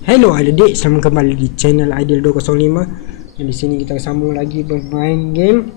Hello adik, selamat kembali di channel Ideal 205 Dan di sini kita sambung lagi bermain game.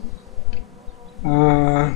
Uh,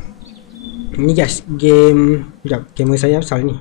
Ini guys, game Sekejap, kamera saya asal ni.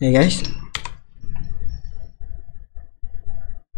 Hey guys.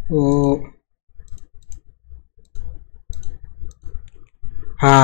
Oh. Ha.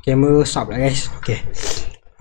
Kamera sub lah guys. Okay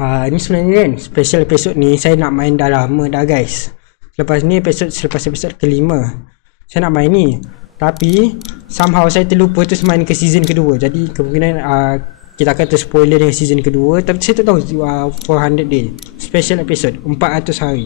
Uh, ni sebenarnya kan special episode ni saya nak main dah lama dah guys. Lepas ni episode selepas episode kelima Saya nak main ni. Tapi somehow saya terlupa terus main ke season kedua. Jadi kemungkinan uh, kita akan terspoiler dengan season kedua. Tapi saya tak tahu uh, 400 day Special episode 400 hari.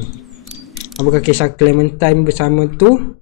Apakah kisah Clementine bersama tu?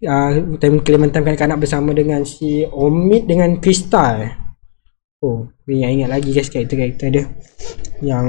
Uh, Time Clementine kanak-kanak bersama dengan si Omid dengan Crystal Oh, ingat-ingat lagi guys karakter-karakter dia. Yang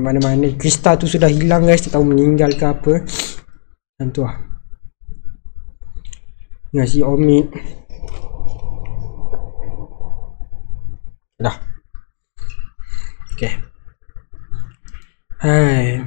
mana-mana. Krista tu sudah hilang guys Tak tahu meninggal ke apa. Dan tu lah. Dengan si Omid Dah. Okay Hai.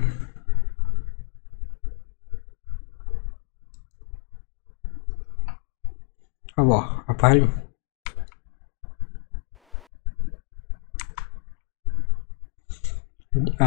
Allah, apa hal ni?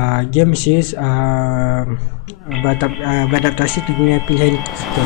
Uh, game series uh, beradap, beradaptasi dengan pilihan kita.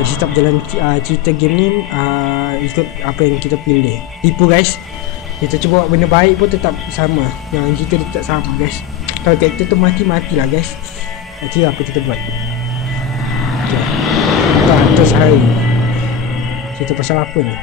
Jadi setiap jalan uh, cerita game ni uh, ikut apa yang kita pilih. Tipu guys. Kita cuba buat benda baik pun tetap sama. Yang cerita tetap sama guys. Kalau karakter tu mati-mati lah guys. Okay, apa kita buat. Okay. kita atas hari. Cerita pasal apa ni?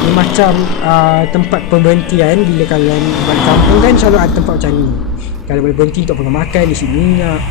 Ni macam uh, tempat perberhentian bila kalian balik kampung kan selalu ada tempat macam ni. Kalian boleh berhenti untuk makan makan di sini minyak.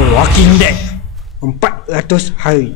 Oh, walking dead. 400 hari.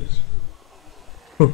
Huh.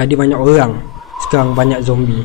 Tadi banyak orang, sekarang banyak zombie.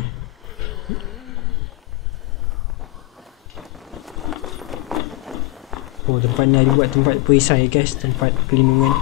Oh, tempat ni ada buat tempat perisai guys, tempat pelindungan.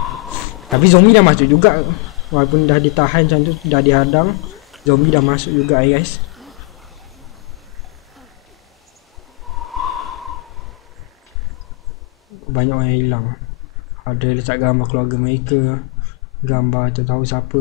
Tapi zombie dah masuk juga. Walaupun dah ditahan macam tu Dah dihadang Zombie dah masuk juga eh, guys Banyak orang yang hilang. Ada letak gambar keluarga mereka Gambar tu tahu siapa.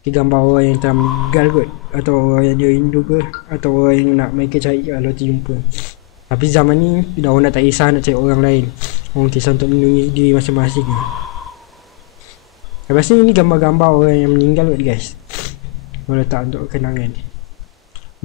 Ini gambar orang yang telah meninggal kot Atau orang yang dia rindu ke Atau orang yang nak mereka cari kalau terjumpa. Tapi zaman ni Dah orang tak kisah nak cari orang lain. Orang kisah untuk melindungi diri masing-masing. Lepas ni ni gambar-gambar orang yang meninggal kot guys. Boleh letak untuk kenangan.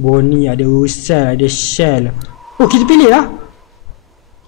Bonnie ada Russell ada Shell. Oh kita pilih lah.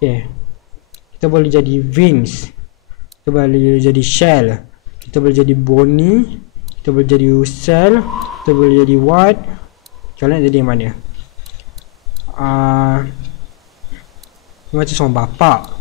Okay Kita boleh jadi Vince Kita boleh jadi Shell. Kita boleh jadi Bonnie Kita boleh jadi Russell Kita boleh jadi Watt Kalian jadi yang mana? Uh, Macam seorang bapak.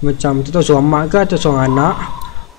Macam tu tahu seorang mak ke atau seorang anak?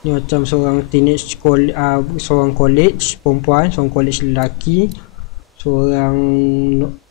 Ni macam seorang teenage college, uh, seorang college perempuan, seorang college lelaki, seorang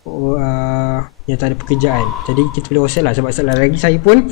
uh, yang tak ada pekerjaan. Jadi kita boleh rasa lah sebab sekali lagi saya pun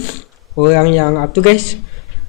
orang yang apa tu guys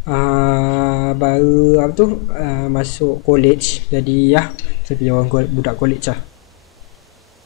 uh, baru apa tu uh, masuk college. Jadi ya saya pilih orang budak college lah.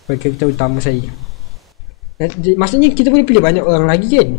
Bagi kita utama saya. Maksudnya kita boleh pilih banyak orang lagi kan?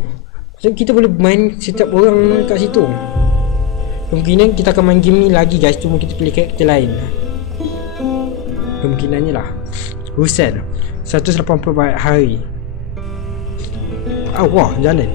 Maksudnya kita boleh main setiap orang kat situ. Kemungkinan kita akan main game ni lagi guys Cuma kita pilih karakter lain Kemungkinannya lah Russell 184 hari Oh wah jalan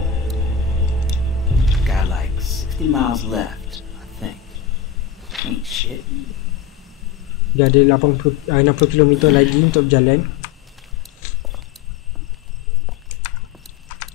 60 miles left I think Ain't shit Dia ada 80, uh, 60 km lagi untuk berjalan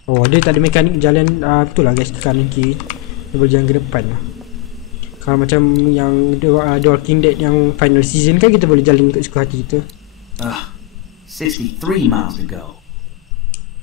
Oh dia tak ada mekanik jalan uh, Betul lah guys ke kanan kiri Dia boleh jalan ke depan lah kalau macam yang The, uh, The Walking Dead yang final season kan kita boleh jalan untuk suka hati kita. Ugh, 63 miles to go.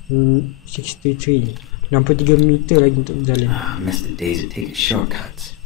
Hmm, 63. 63 meter lagi untuk berjalan. I miss the days of taking shortcuts.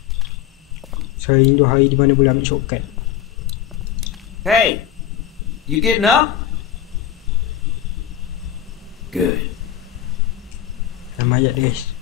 Saya rindu hari di mana boleh ambil shortcut. Hey, you getting up? Good. Nama ayat guys.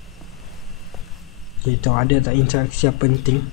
Kita ada tak interaksi yang penting.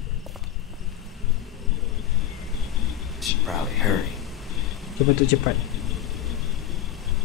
Should probably hurry. Cepat tu cepat.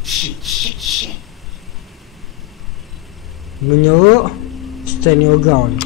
Shit, shit, shit. Menyeruk. Stand your ground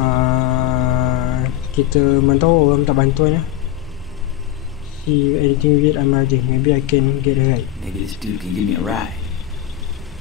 uh, Kita mantau orang tak bantuan ya See anything weird I'm riding Maybe I can get a ride Maybe this dude can give me a ride.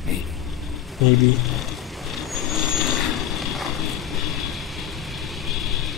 Maybe. Maybe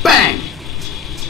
Bang!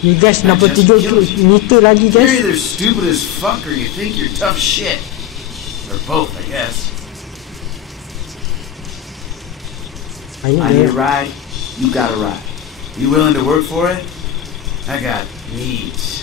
You guys I just 63 killed ki- meter lagi You're guys either stupid as fuck or you think you're tough shit. Or both, I guess. I need I need a ride. You got a ride. You willing to work for it? I got needs.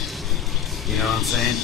You know what I'm saying?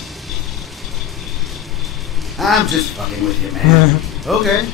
I'm just fucking with you, man. okay.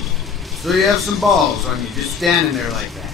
So you have some balls on you just standing there like that.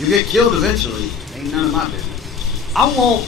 You get killed eventually. Ain't none of my business. I won't.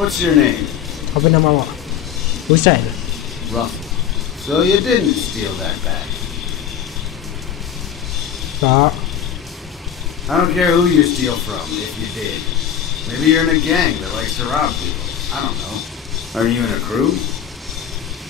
What's your name? Apa nama awak? Hussein Russell. So you didn't steal that bag. Tak I don't care who you steal from, if you did. Maybe you're in a gang that likes to rob people. I don't know. Are you in a crew?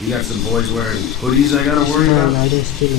You got some boys wearing hoodies I gotta worry No, about? I didn't steal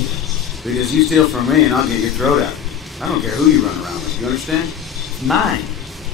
Because you steal from me and I'll get your throat out. I don't care who you run around with, you understand? It's mine.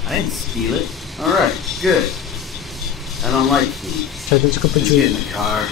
I didn't steal it. Alright, good. I don't like food. Saya tak suka Just get in the car.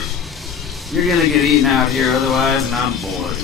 You're gonna get eaten out here otherwise and I'm bored.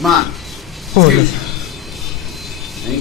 Come on. Excuse me.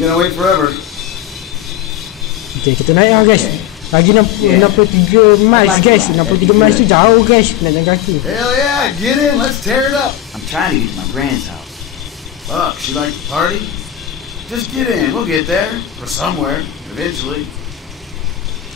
Ain't gonna wait forever. Okay, kita naik lah guys Lagi 60, 63 miles guys 63 miles tu jauh guys Nak jalan kaki Hell yeah, get in, let's tear it up. I'm trying to get to my grand's house. Fuck, she like to party? Just get in, we'll get there. Or somewhere, eventually.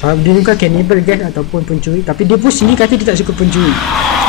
uh, Dia bukan cannibal guys Ataupun pencuri Tapi dia pun sendiri kata dia tak suka pencuri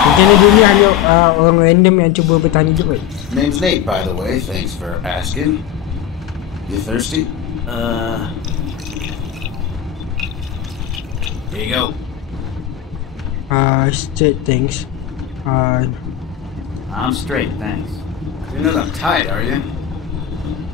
Mungkin dia ni hanya uh, orang random yang cuba bertahan hidup kan Name's Nate, by the way. Thanks for asking. You thirsty? Uh, Here you go. uh, Straight thanks uh, I'm straight, thanks. You're not uptight, are you?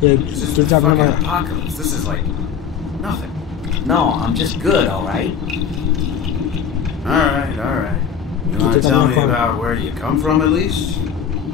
Ya This is the fucking nama apocalypse. This is like nothing. No, I'm just good, alright? Alright, alright. You want to tell me about where you come from at least?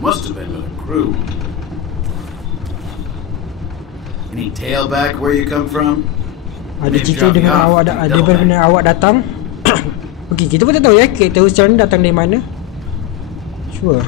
Must have been with a crew. Any tailback where you come from? Ada cerita dengan awak da- Ada mana awak datang Okey kita pun tak tahu ya Kereta Hussein ni datang dari mana Sure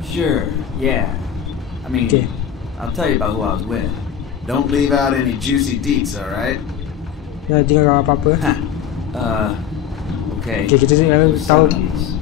Sure, yeah. I mean, Okay. I'll tell you about who I was with. Don't leave out any juicy deets, alright? Ya jangan apa-apa Huh. Uh, okay. Okay kita It was tahu 70s.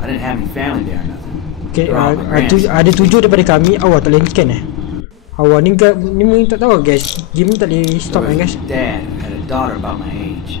I didn't have any family there or nothing. Okay, uh, all uh, ada tujuh daripada kami Awak tak boleh scan eh Awak ni, ga- ni mungkin tak tahu guys Game ni tak boleh stop There kan was guys dad who had a daughter about my age.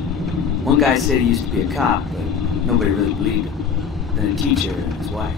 One guy said he used to be a cop, but nobody really believed him. Then a teacher and his wife.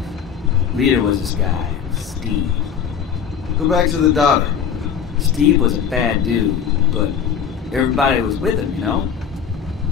Leader was this guy, Steve. Go back to the daughter. Steve was a bad dude, but everybody was with him, you know?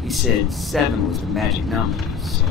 He said seven was the magic number, so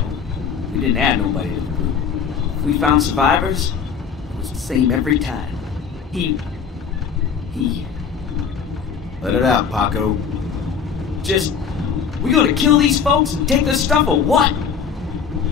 we didn't add nobody to the group. If we found survivors, it was the same every time. He. Let it out, Paco. just. We gonna kill these folks and take their stuff or what?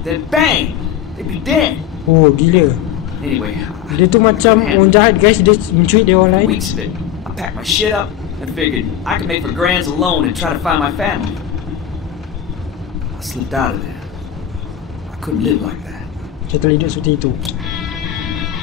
Then bang! They'd be dead. Oh gila Anyway, Dia tu macam orang jahat guys Dia mencuri dia orang lain weeks of it. I packed my shit up and figured I could make for grands alone and try to find my family. I slipped out of there. I couldn't live like that. Saya hidup seperti itu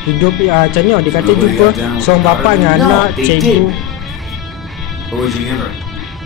Hidup uh, macam ni oh, Dia kata Nobody jumpa got down with Seorang bapa dengan No, anak Cikgu did. What would you give her?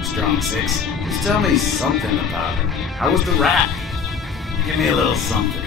Strong six? Just tell me something about her. How was the rat? Give me a little something.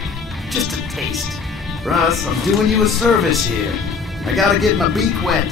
Just a taste. Russ, I'm doing you a service here. I gotta get my beak wet.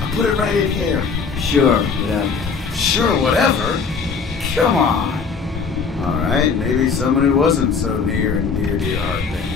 I'll put it right in here. Sure, whatever. Sure, whatever. Come on. Alright, maybe someone who wasn't so near and dear to your heart then.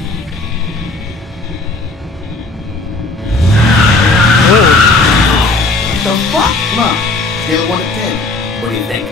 The fuck? Come on. Scale of 1 to 10. What do you think?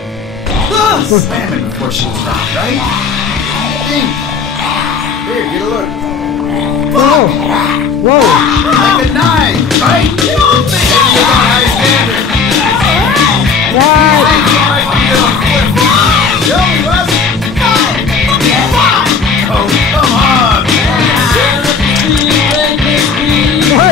Ah! Slam it before she was stopped, right? Think. Here, get a look. Whoa! Like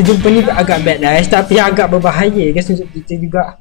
super ni agak badass tapi agak berbahaya guys untuk kita juga.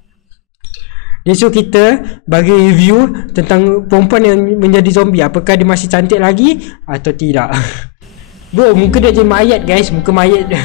Dia suruh kita bagi review tentang perempuan yang menjadi zombie. Apakah dia masih cantik lagi atau tidak? Bro, muka dia je mayat guys. Muka mayat.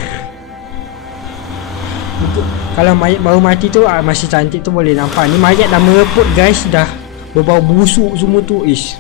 Muka, kalau mayat baru mati tu ah, masih cantik tu boleh nampak. Ni mayat dah mereput guys. Dah berbau busuk semua tu. Ish.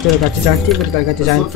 Kita kata cantik pun kata cantik.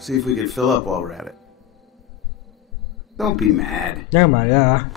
See if we can fill up while we're at it. Don't be mad. Jangan marah.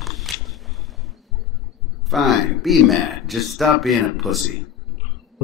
Fine, be mad. Just stop being a pussy.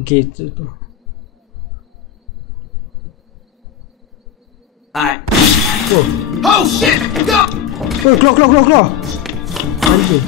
Tu, tu. I. Oh, shit! Go! oh keluar keluar keluar keluar. Anjing.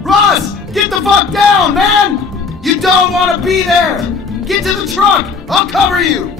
Russ! Get the fuck down, man! You don't want to be there! Get to the truck! I'll cover you!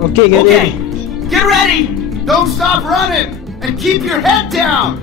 Okey, get Okay. ready. Get ready! Don't stop running! And keep your head down!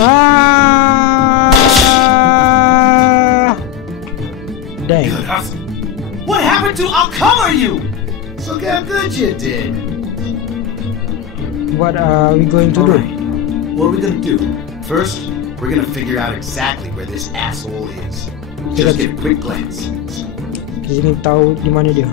Ah! Dang. Good. What happened to I'll cover you? Look how good you did. What are we going to do? Alright. What are we gonna do? First, we're gonna figure out exactly where this asshole is. Just get a quick glance. Kita ni tahu di mana dia.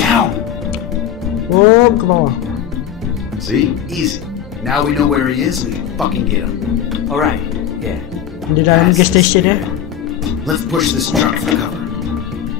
Down! Oh, ke bawah. See? Easy. Now we know where he is, we can fucking get him. Alright. Yeah. Dia dalam gas station ya. Let's push this truck for cover.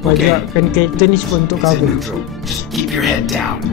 Wah Okay. juga kan kereta ni semua untuk cover. neutral. Just keep your head down.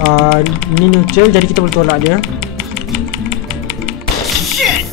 Ah, ni neutral jadi kita boleh tolak dia. Shit!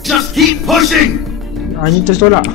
Just keep pushing! Ah, ni terus tolak.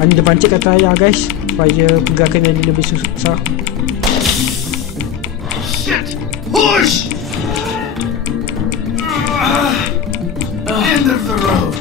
Ah, ni dia pancit kata ayah guys. Supaya pergerakan jadi lebih susah. Shit! Push! Ah, End of the road.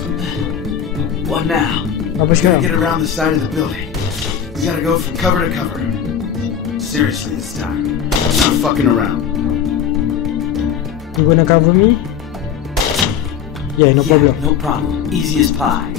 What now? Apa sekarang? get around the side of the building. We gotta go from cover to cover. Seriously this time. Not fucking around. You gonna cover me? Yeah, no problem. Yeah, no problem. Easy as pie.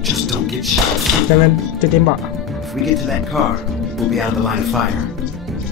Just don't get shot. Jangan tertembak. If we get to that car, we'll be out of the line of fire.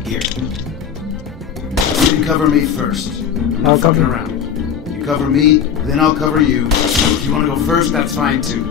Here. You can cover me first. I'm I'll fucking cover- around. You cover me, then I'll cover you. If you wanna go first, that's fine too.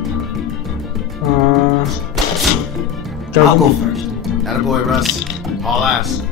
Ah, I'll go first. Attaboy, Russ. Haul ass.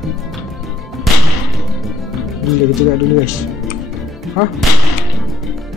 Gila kita kat dulu guys. Hah?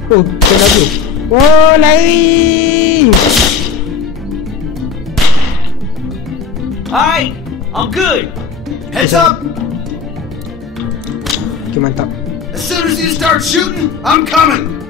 Oh, kena lagi. Oh, lari! Alright. I'm good. Heads up! Okay, mantap. As soon as you start shooting, I'm coming!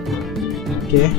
Okay.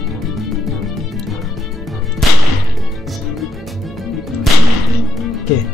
Okay,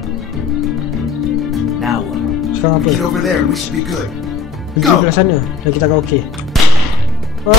Now what? sekarang apa? Get over there we should be good. Pergi Go. belah sana dan kita akan okey. Ah.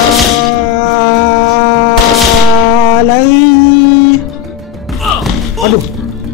Aduh.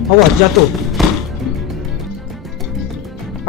Awas jatuh.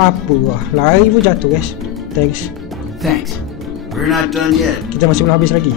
Apa wah, lari pun jatuh guys. Thanks. Thanks. We're not done yet. Kita masih belum habis lagi.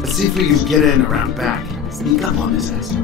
Let's see if we can get in around back. Sneak up on this ass.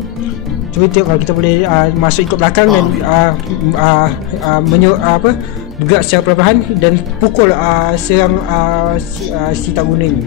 Cuba tengok kalau kita boleh uh, masuk ikut belakang dan uh, uh, uh, menyu uh, apa bergerak secara perlahan dan pukul uh, serang uh, si, uh, si Taruna ni.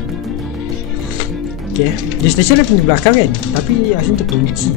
Okay. Di stesen ada pintu belakang kan Tapi asalnya terkunci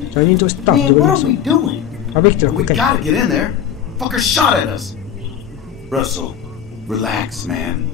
Macam ni untuk staff what are masuk we doing? Apa We gotta get in there. Fucker shot at us. Russell, relax, man.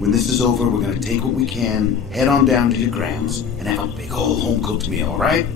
When this is over, we're gonna take what we can, head on down to your grams, and have a big old home cooked meal, alright?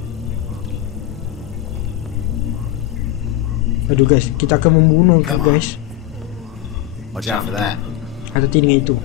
Aduh guys Kita akan membunuh kau guys Watch out for that. Hati-hati dengan itu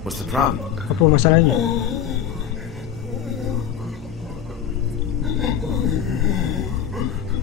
What's the problem? Apa masalahnya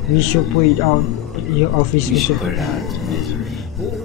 We should put it out Your office We should put it out its misery.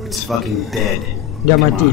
It's fucking dead. Come mati.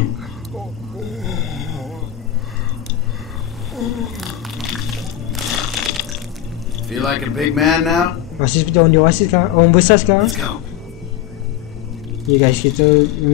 Feel like a big man now? Masih orang dewasa sekarang Orang besar sekarang Let's go. Ya guys kita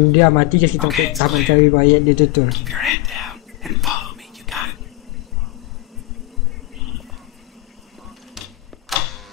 Dia mati guys kita Okay, it's mencari bayat dia Keep your head down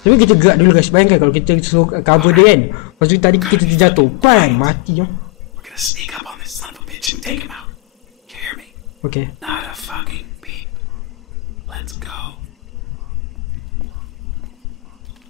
Tapi kita gerak dulu guys Bayangkan kalau kita suruh cover dia kan Lepas tu tadi kita terjatuh Pan Mati me? Okay Not a fucking beep. Let's go.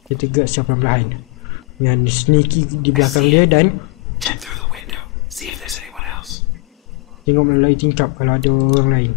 Kita gerak secara perlahan Dengan sneaky di belakang dia dan Check through the window. See if there's anyone else. Tengok melalui tingkap kalau ada orang lain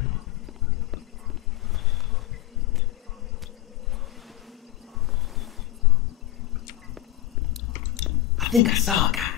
I think I saw a guy.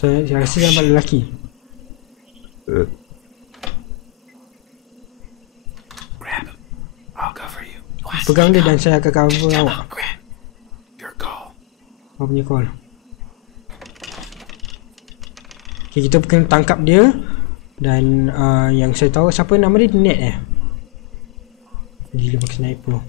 Saya, saya rasa nampak lelaki Grab him. I'll cover you. Pegang dia dan saya akan cover Come awak on, Grant. Your call. Apa punya call Okay kita kena tangkap dia Dan uh, yang saya tahu siapa nama dia Net eh Gila pakai sniper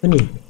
Apa ni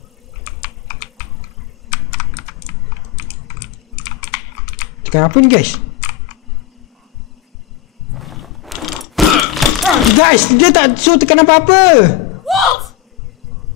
Tekan apa ni guys Ah, Guys dia tak suruh tekan apa-apa Walt!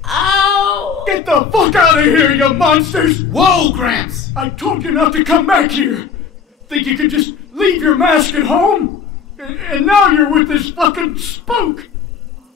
Oh! Get the fuck out of here, you monsters! Whoa, Gramps! I told you not to come back here. Think you could just leave your mask at home? And, and now you're with this fucking spook.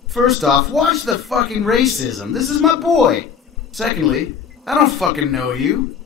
First off, watch the fucking racism. This is my boy. Secondly, I don't fucking know you.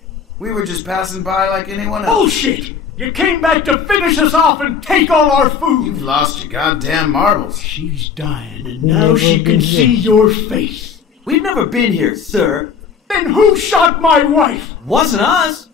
We were just passing by like anyone else. Bullshit! You came back to finish us off and take all our food. You've lost your goddamn marbles. She's dying, and Never now she been can here. see your face. We've never been here, sir. Then who shot my wife? Wasn't us.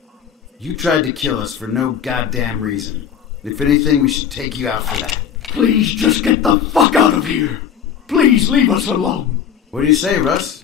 You tried to kill us for no goddamn reason. If anything, we should take you out for that. Please just get the fuck out of here. Please leave us alone. What do you say, Russ?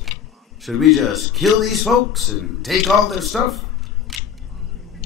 Should we just kill these folks and take all their stuff?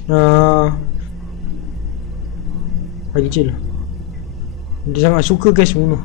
Uh, Kecil Dia sangat suka guys bunuh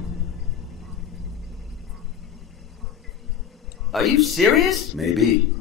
Are you serious? Maybe.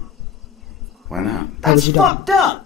Why not? That's would you do? fucked up.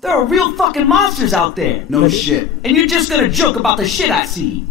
There are real fucking monsters out there. No shit. And you're just gonna joke about the shit I see.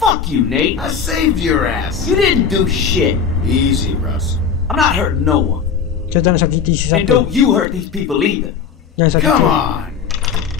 Fuck you, Nate. I saved your ass. You didn't do shit. Easy, Russ. I'm not hurting no one. Saya tak nak sakiti And don't you hurt these people either. Jangan sakiti Come on.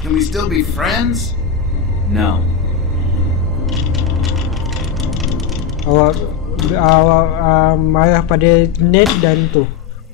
Can we still be friends? No. Awak Awak uh, marah pada net dan tu.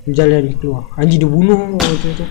Jalan keluar. Anjing dia bunuh tu tu.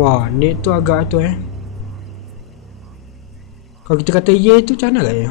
Wah net tu agak tu eh. Kalau kita kata ya tu macam mana lah ya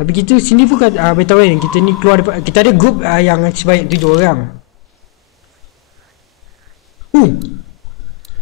Tapi kita sini pun kan uh, Beritahu kan kita ni keluar Kita ada group uh, yang sebanyak tujuh orang Uh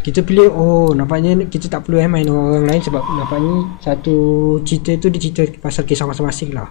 kita pilih oh nampaknya kita tak perlu eh main orang, lain sebab nampaknya satu cerita tu dia cerita pasal kisah masing-masing lah.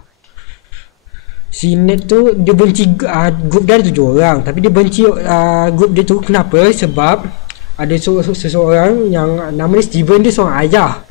Si Ned tu dia benci uh, group dia ada tujuh orang tapi dia benci uh, group dia tu. Kenapa? Sebab ada se- seseorang yang nama dia Steven dia seorang ayah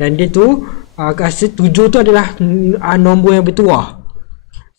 dan dia tu uh, rasa tujuh tu adalah uh, nombor yang bertuah.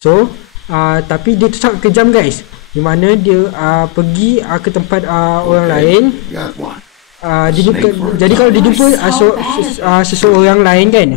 So uh, Tapi dia tu sangat kejam guys Di mana dia uh, pergi uh, ke tempat uh, orang lain. Got one. uh, dia jumpa, Jadi kalau dia jumpa uh, so, uh, seseorang lain kan?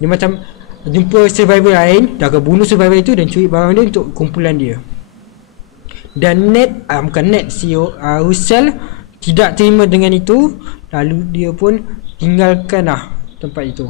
Dia macam Jumpa survivor lain Dia akan bunuh survivor itu Dan curi barang dia untuk kumpulan dia. Dan Ned uh, Bukan Ned Si uh, Russell Tidak terima dengan itu. Lalu dia pun Tinggalkan lah Tempat itu.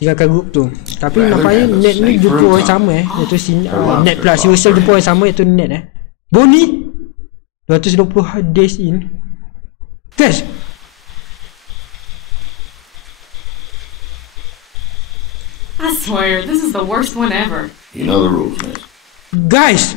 Tinggalkan grup tu. Tapi nampaknya Ned ni jumpa orang sama eh. Iaitu si uh, Ned pula Si Russell jumpa orang sama Iaitu Ned eh Bonnie 220 days in Guys I swear, this is the worst one ever. You know the rules, miss. Guys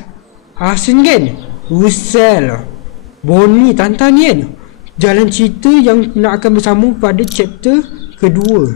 Asin kan Russell Bonnie Tantan kan Jalan cerita yang nak akan bersama pada chapter kedua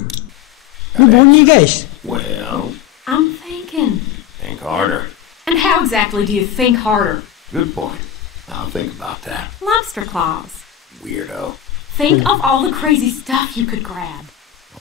Ni Bonnie guys Well, I'm thinking. think harder. And how exactly do you think harder? Good point. I'll think about that. Lobster claws. Weirdo. Think of all the crazy stuff you could grab.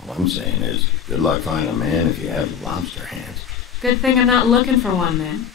All I'm saying is, good luck finding a man if you have lobster hands. Good thing I'm not looking for one then.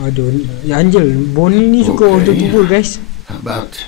Aduh Ya Angel Bonnie ni suka orang Okay. tua-tua guys How about...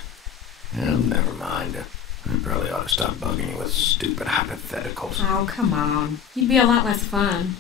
Well, never mind. I probably ought to stop bugging you with stupid hypotheticals. Oh, come on. You'd be a lot less fun.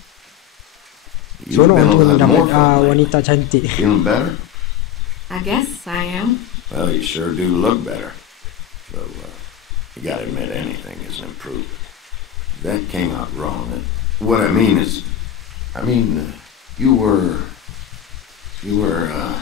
You've Seronok been orang a lot more uh, wanita cantik. Feeling better? I guess I am. Well, you sure do look better. So, uh, you gotta admit anything is an improvement. That came out wrong. And what I mean is, I mean, uh, you were, you were, uh,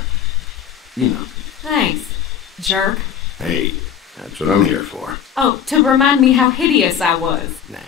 you know, Thanks, jerk. hey, that's what I'm here for. Oh, to remind me how hideous I was. Nah.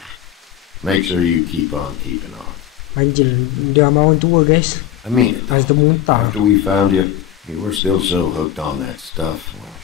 Make sure you keep on keeping on. Manjil. Dia sama orang tua guys. I mean it. Masa muntah. After we found you, you were still so hooked on that stuff. Well,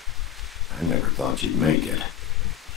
I never thought you'd make it.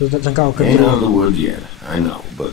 So tak sangka kau Ain't out of the woods yet, I know, but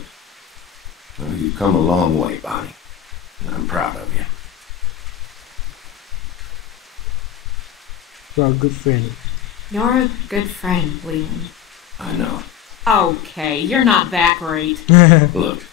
well, you've come a long way, Bonnie. And I'm proud of you. You are a good friend. You're a good friend, Leland. I know. Okay, you're not that great. Look,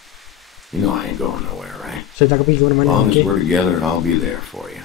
you know I ain't going nowhere, right? Saya tak akan pergi ke As mana-mana, long okay? as we're together, I'll be there for you.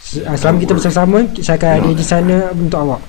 Se- Selama kita bersama-sama, saya akan ada di sana untuk awak.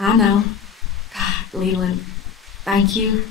I know. God, Leland, thank you.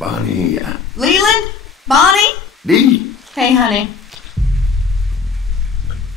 Bonnie, uh, Leland? Bonnie? Dee, Hey, honey.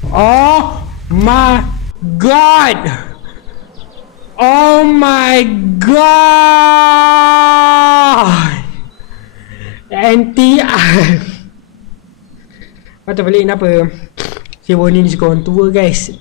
Oh my god! Oh my god! Anti Patut balik kenapa Si Bonnie ni suka orang tua guys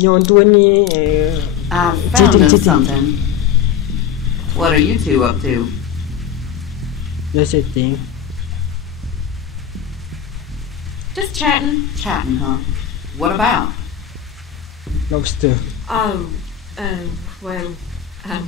Ni orang tua ni eh, I Cheating, found him cheating. something. What are you two up to? Just a thing Just chatting. Chatting, huh? What about? Lobster Oh, uh, well, um,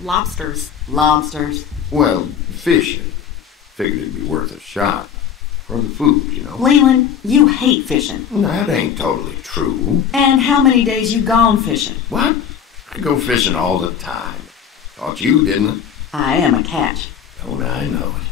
lobsters. Lobsters. well, fishing. Figured it'd be worth a shot. For the food, you know. Leland, you hate fishing. That ain't totally true. And how many days you gone fishing? What? I go fishing all the time. Thought you didn't. I am a catch. Don't I know it?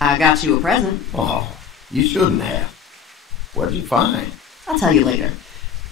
I got you a present. Oh, you shouldn't have. What'd you find? I'll tell you later.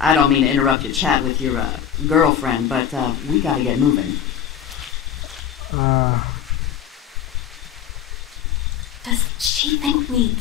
I don't mean to interrupt your chat with your uh, girlfriend, but uh, we gotta get moving. Ah, Does she think we...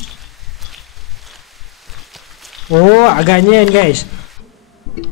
Oh agaknya kan guys?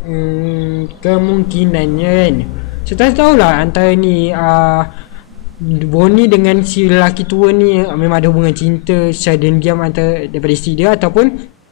Hmm, Kemungkinannya kan? Saya tak tahulah antara ni uh, Bonnie dengan si lelaki tua ni uh, Memang ada hubungan cinta Secara diam antara daripada isteri dia Ataupun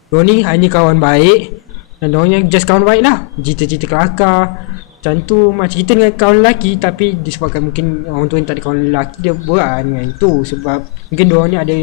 Bonnie hanya kawan baik. Dan diorangnya just kawan baik lah. Cerita-cerita kelakar Macam tu Macam kita dengan kawan lelaki Tapi disebabkan mungkin Orang tua ni tak ada kawan lelaki Dia berat dengan itu Sebab Mungkin diorang ni ada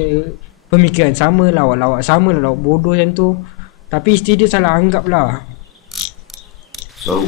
Pemikiran sama Lawak-lawak sama Lawak bodoh macam tu Tapi isteri dia salah anggap lah So,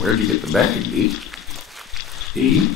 where'd you get the bag, Dee? Dee?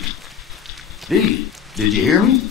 Dee, did you hear me?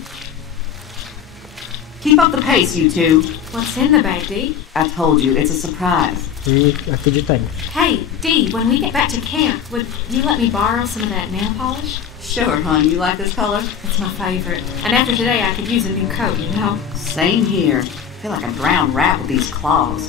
Keep up the pace, you two. What's in the bag, Dee? I told you, it's a surprise. Ini kejutan Hey, Dee, when we get back to camp, would you let me borrow some of that nail polish? Sure, hon. You like this color? It's my favorite. And after today, I could use a new coat, you know? Same here. I feel like a drowned rat with these claws.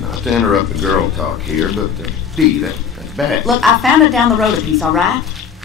Not to interrupt the girl talk here, but uh, Dee, that, that bag. Look, I found it down the road a piece, all right?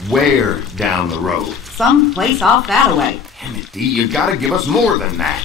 Where down the road? Someplace off that away. Damn it, Dee, you gotta give us more than that.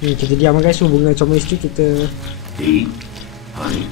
Ni kita diam guys Hubungan suami isteri kita Dee, honey,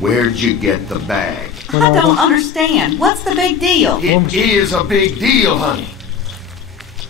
where'd you get the bag? I don't understand. What's the big deal? It is a big deal, honey.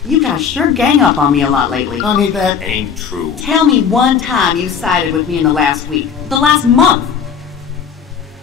You guys sure gang up on me a lot lately. Honey, that ain't true. Tell me one time you sided with me in the last week. The last month.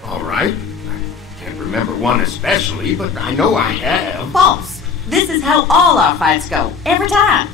All right. I can't remember one especially, but I know I have. False. This is how all our fights go. Every time.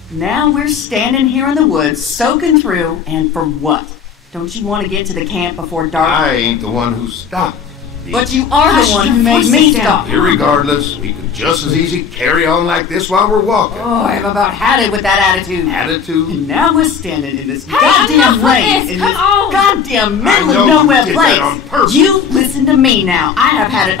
Now we're standing here in the woods, soaking through, and for what? Don't you want to get to the camp before dark? I ain't the one who stopped. Dee. But you are Hush, the one who made me stop. Irregardless, we could just as easy carry on like this while we're walking. Oh, I've about had it with that attitude. Attitude? And now we're standing in this Hey, goddamn enough rain, this. in Come this on. goddamn middle I know of you nowhere did place. that on purpose. You listen to me now. I have had it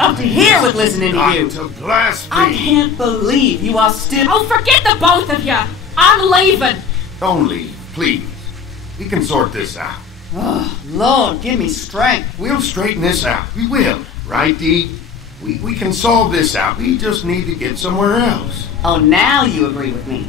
up to here with listening to Got you. to I can't believe you are still. Oh, forget the both of you. I'm leaving. Don't leave, please. We can sort this out. Oh, Lord, give me strength. We'll straighten this out. We will. Right, Dee? We, we can solve this out. We just need to get somewhere else. Oh, now you agree with me.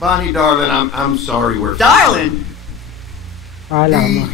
Bonnie, darling, I'm I'm sorry we're Darling, Alamak.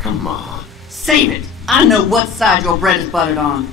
Come on. save it. I know what side your bread is buttered on.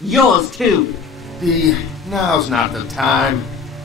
Yours too. D, now's not the time.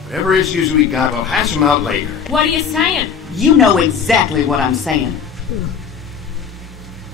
Whatever issues we got, we'll hash them out later. What are you saying? You know exactly what I'm saying.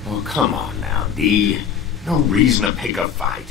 Well, come on now, Dee. No reason to pick a fight.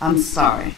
I'm sorry.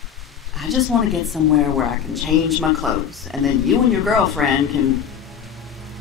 I just want to get somewhere where I can change my clothes, and then you and your girlfriend can.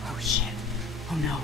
Oh shit. Oh no.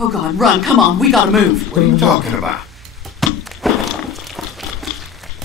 Oh god, run, come on, we gotta move. What are you talking about?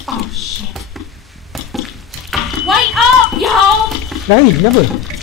Oh shit. Wait up, yo! Lari, kenapa?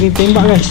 Kena tembak guys.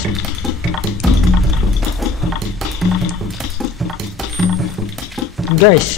Guys,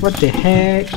what the heck?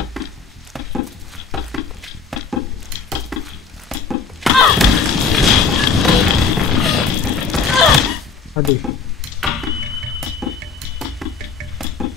Aduh.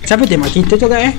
Siapa tembak kita tu kat eh?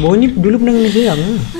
Bau ni dulu pernah kena serang ke?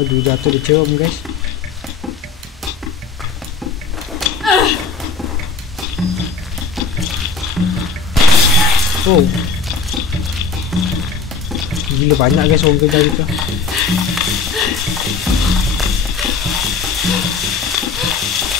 Aduh jatuh dia ceram guys Oh Gila banyak guys orang kerja kita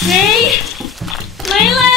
Hey! Leland!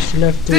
still have to...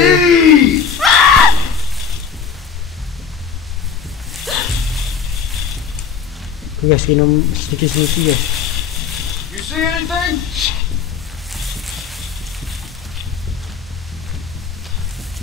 You guys see no sneaky sneaky guys. Eh. You see anything?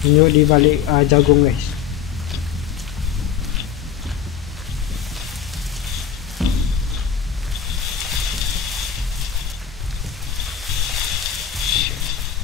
Ini di balik uh, jagung guys.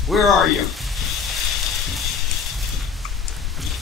Where are you?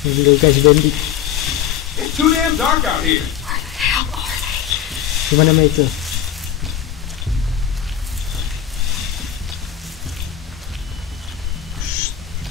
Gila guys bandit It's too damn dark out here. Di mana mereka?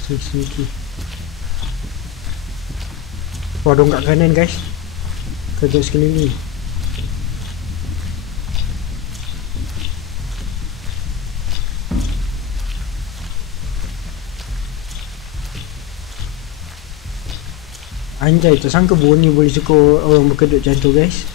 Sneaky-sneaky Wah dong kat kanan guys. Kerja sekeliling Anjay tak sangka Bonnie boleh suka orang berkedut macam tu guys.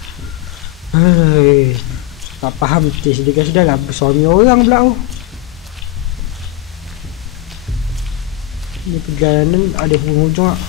Hai, tak faham taste dia guys. Dah lah suami orang pula tu Ni perjalanan ada hujung-hujung tak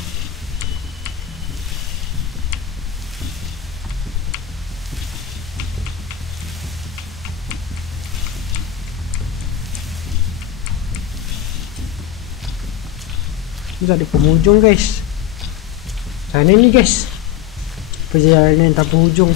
Ni tak ada penghujung guys Sana ni guys. Perjalanan tanpa hujung.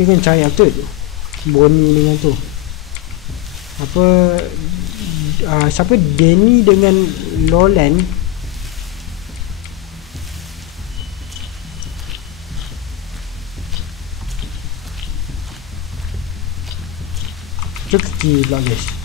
Kita kan cari apa tu. Bonnie dengan tu. Apa uh, Siapa? Danny dengan Dia kecil pula guys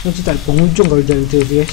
Macam tak ada penghujung kalau jalan tu guys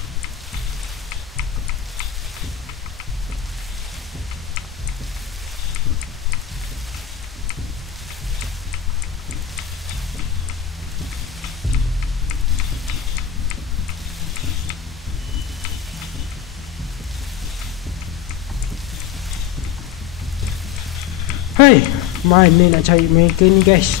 Hai, mana nak cari mereka ni guys?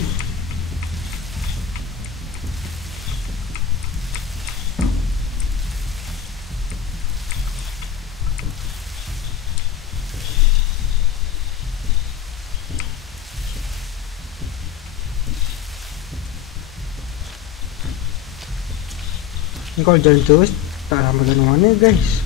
Kalau jalan terus. Tak sampai ke mana guys.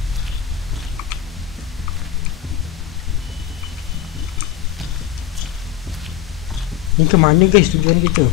Ni ke mana guys tujuan kita?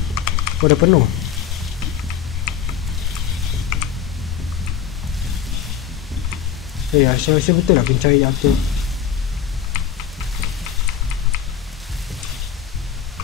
Oh dah penuh? Eh saya rasa betul lah kena cari yang tu.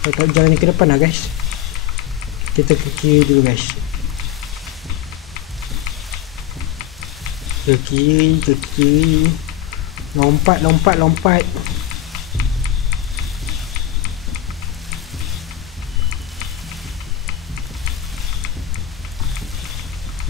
Kita jalan ke depan lah guys. Kita ke kiri dulu guys Ke kiri, ke kiri Lompat, lompat, lompat.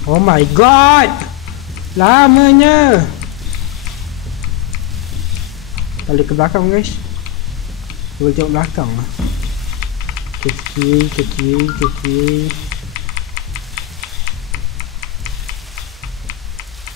Oh my god! Lamanya! Balik ke belakang guys. Cuba tengok belakang. Lah Ke kiri, ke kiri, ke kiri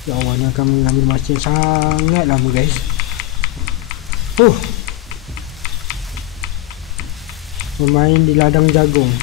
Ya Allah ni akan mengambil masa sangat lama guys. Huh Bermain di ladang jagung.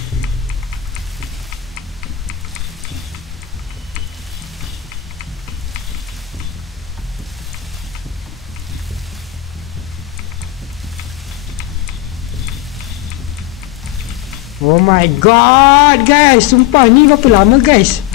Oh my god guys. Sumpah ni berapa lama guys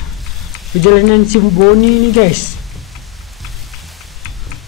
Perjalanan Simboni ni guys.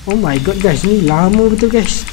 Oh my god guys Ni lama betul guys.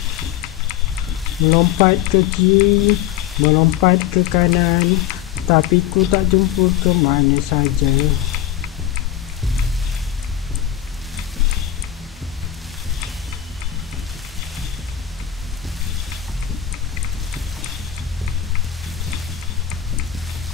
Melompat ke kiri Melompat ke kanan Tapi ku tak jumpa ke mana saja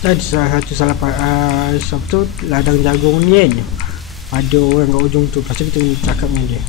Dan salah satu salah uh, Siapa tu? Ladang jagung ni kan? Ada orang kat ujung tu. Pasal kita kena cakap dengan dia.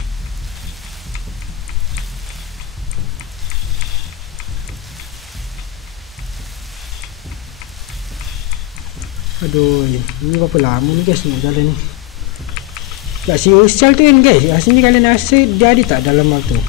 Aduh Ini berapa lama ni guys Nak jalan ni? Tak si Usial tu kan guys? Kat sini kalian rasa Dia ada tak dalam waktu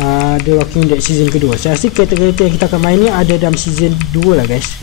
uh, The Walking Dead season kedua. Saya rasa kereta-kereta yang kita akan main ni Ada dalam season 2 lah guys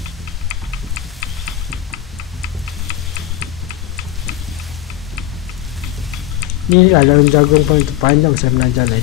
Ni lah dalam jagung paling terpanjang saya pernah jalan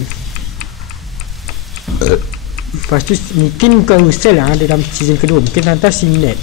Lepas tu mungkin carousel yang ada dalam season kedua Mungkin hantar simnet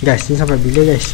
Guys ni sampai bila guys?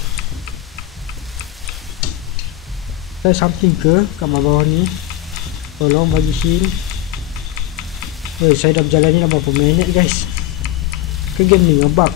Saya something ke kat bawah ni? Tolong bagi heal. Eh saya dah berjalan ni dah berapa minit guys? Ke game ni ngebug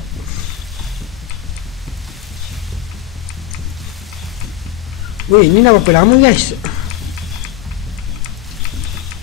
Weh, ni dah berapa lama guys?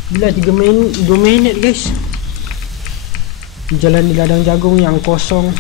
Bila 3 minit, 2 minit guys. Jalan di ladang jagung yang kosong.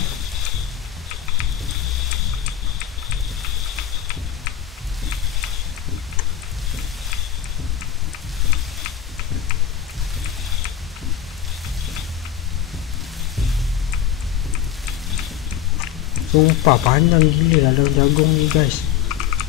Sumpah panjang gila ladang jagung ni guys.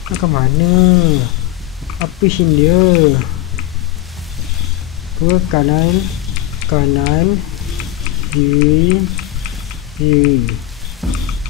Ke mana? Apa sini dia? Ke kanan Kanan Kiri Kiri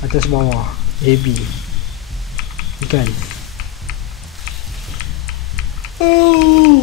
Atas bawah AB Oh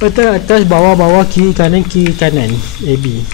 Atas atas bawah bawah kiri kanan kiri kanan AB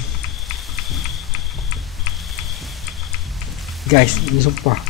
Guys ini sumpah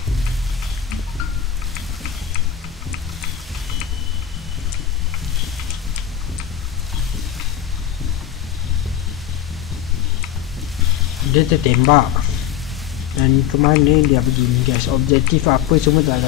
dia tertembak. Dan ke mana dia pergi ni guys? Objektif apa semua tak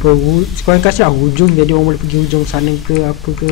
Perhu, sekarang kasih lah hujung jadi orang boleh pergi hujung sana ke apa ke.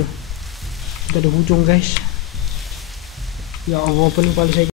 Tak ada hujung guys. Ya Allah pening kepala saya